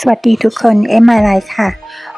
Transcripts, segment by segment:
สวัสดีทุกคนเอ็มาไลท์ค่ะ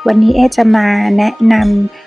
วันนี้เอจะมาแนะน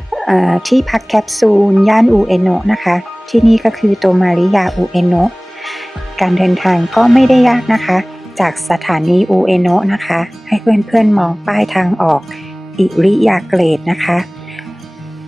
ำที่พักแคปซูลย่านอูเอโนะนะคะ ที่นี่ก็คือโตมาริยาอูเอโนะการเดินทางก็ไม่ได้ยากนะคะ จากสถานีอูเอโนะนะคะ ให้เพื่อนๆมองป้ายทางออกอิริยาเกรดนะคะ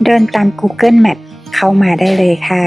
เดินตาม Google Map เข้ามาได้เลยค่ะ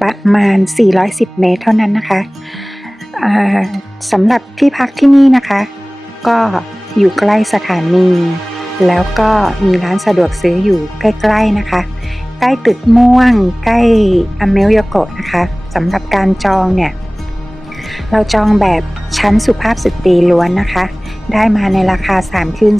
ประมาณ 410 เมตรเท่านั้นนะคะสำหรับที่พักที่นี่นะคะ ก็อยู่ใกล้สถานี แล้วก็มีร้านสะดวกซื้ออยู่ใกล้ ๆนะคะ ใกล้ตึกม่วง ใกล้อเมลโยโกะนะคะสำหรับการจองเนี่ย เราจองแบบชั้นสุภาพสตรีล้วนนะคะ ได้มาในราคา 3 คืน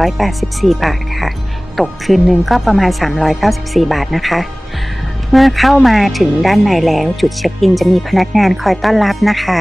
4,184 บาทค่ะ ตกคืนหนึ่งก็ประมาณ 394 บาทนะคะเมื่อเข้ามาถึงด้านในแล้วจุดเช็คอินจะมีพนักงานคอยต้อนรับนะคะ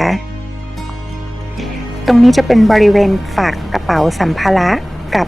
ตรงนี้จะเป็นบริเวณฝากกระเป๋าสัมภาระกับ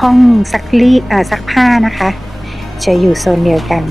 ห้องซักลี่ซักผ้านะคะ จะอยู่โซนเดียวกัน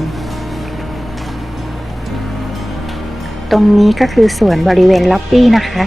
ตรงนี้ก็คือส่วนบริเวณล็อบบี้นะคะ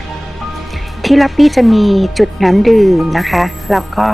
ที่ล็อบบี้จะมีจุดน้ำดื่มนะคะ แล้วก็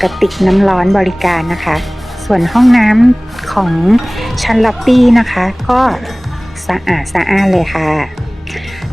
กระติกน้ำร้อนบริการนะคะ ส่วนห้องน้ำของชั้นล็อบบี้นะคะ ก็สะอาดสะอานเลยค่ะ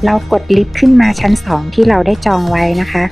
เรากดลิฟต์ขึ้นมาชั้น 2 ที่เราได้จองไว้นะคะ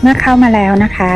เมื่อเข้ามาแล้วนะคะ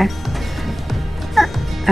เ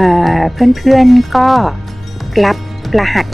เพื่อนๆก็รับรหัส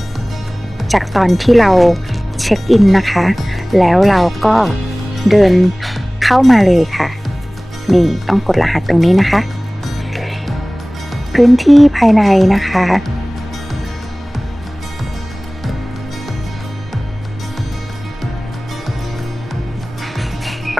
จากตอนที่เราเช็คอินนะคะ แล้วเราก็เดินเข้ามาเลยค่ะ นี่ต้องกดรหัสตรงนี้นะคะ พื้นที่ภายในนะคะ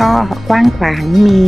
ก็กว้างขวางมี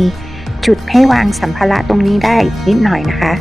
จุดให้วางสัมภาระตรงนี้ได้นิดหน่อยนะคะ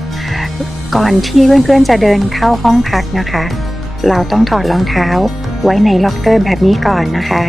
ก่อนที่เพื่อนๆจะเดินเข้าห้องพักนะคะ เราต้องถอดรองเท้าไว้ในล็อกเกอร์แบบนี้ก่อนนะคะ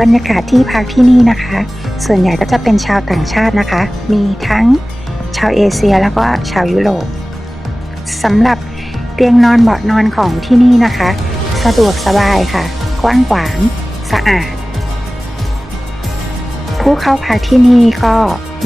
บรรยากาศที่พักที่นี่นะคะ ส่วนใหญ่ก็จะเป็นชาวต่างชาตินะคะ มีทั้งชาวเอเชียแล้วก็ชาวยุโรปสำหรับเตียงนอนเบาะนอนของที่นี่นะคะ สะดวกสบายค่ะ กว้างขวาง สะอาด ผู้เข้าพักที่นี่ก็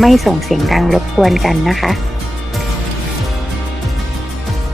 ไม่ส่งเสียงดังรบกวนกันนะคะ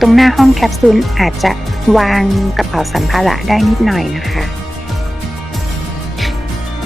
ตรงหน้าห้องแคปซูลอาจจะวางกระเป๋าสัมภาระได้นิดหน่อยนะคะ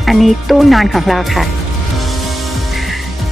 อันนี้ตู้นอนของเราค่ะ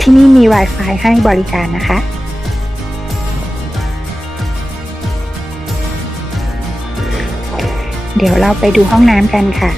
ที่นี่มี Wi-Fi ให้บริการนะคะ เดี๋ยวเราไปดูห้องน้ำกันค่ะ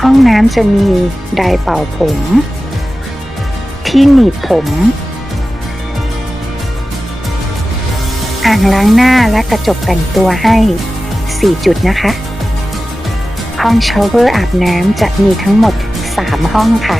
ห้องน้ำจะมีไดร์เป่าผม ที่หนีบผม อ่างล้างหน้าและกระจกแต่งตัวให้ 4 จุดนะคะ ห้องชาวเวอร์อาบน้ำจะมีทั้งหมด 3 ห้องค่ะ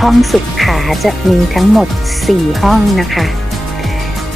ห้องสุขขาจะมีทั้งหมด 4 ห้องนะคะ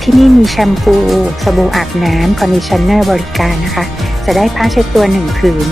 ที่นี่มีแชมพู สบู่อาบน้ำคอนดิชเนอร์บริการนะคะ จะได้ผ้าเช็ดตัวหนึ่งผืน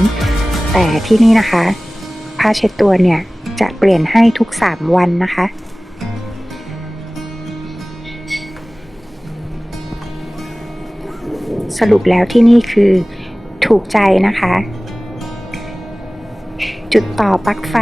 แต่ที่นี่นะคะ ผ้าเช็ดตัวเนี่ยจะเปลี่ยนให้ทุก 3 วันนะคะ สรุปแล้วที่นี่คือถูกใจนะคะ จุดต่อปลั๊กไฟ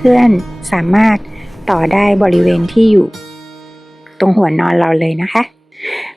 เพื่อนๆสามารถต่อได้บริเวณที่อยู่ ตรงหัวนอนเราเลยนะคะ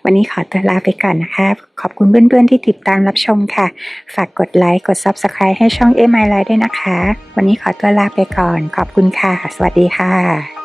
วันนี้ขอตัวลาไปก่อนนะคะ ขอบคุณเพื่อนๆที่ติดตามรับชมค่ะ ฝากกดไลค์ กด Subscribe ให้ช่องเอ็ม l i ด้วยนะคะ วันนี้ขอตัวลาไปก่อน ขอบคุณค่ะ สวัสดีค่ะ